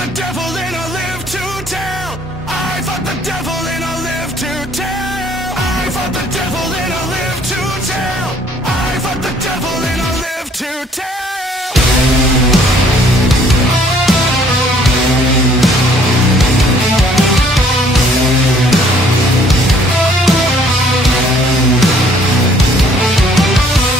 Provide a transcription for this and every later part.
the devil and I live to tell. I fought the devil and I live to tell. I fought the devil and I live to tell. I fought the devil and I live to tell.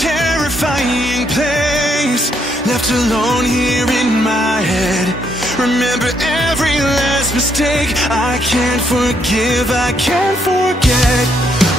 terrifying place. Left alone here in my head. Remember every last mistake. I can't forgive, I can't forget.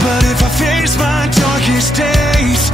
But if I face my darkest days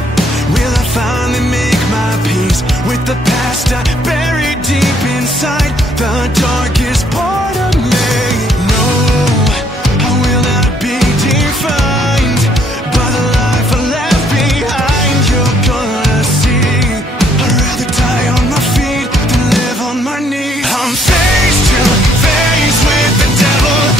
Will I finally make my peace with the past I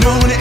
known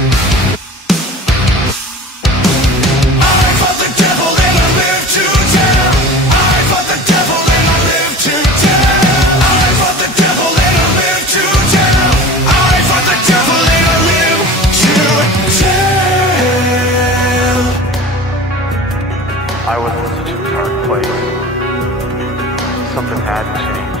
Something had to change.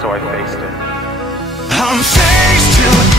So I faced it. I'm faced to